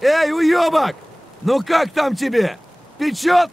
Эй, уебок! Ну как там тебе? Печет?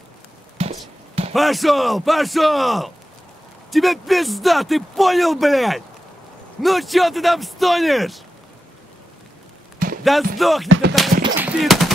Пошел, пошел! Тебе пизда, ты понял, блядь? Ну чё ты там стонешь? Да сдохни ты там, пизда!